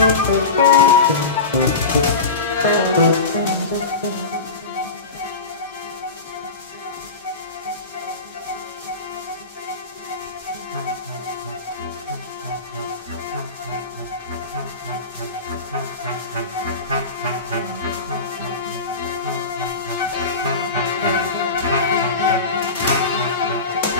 Música